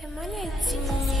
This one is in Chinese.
Все маленькие